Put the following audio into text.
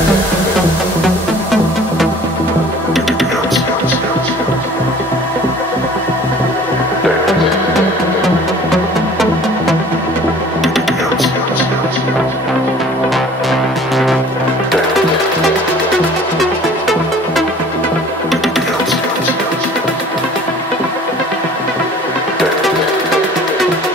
Welcome.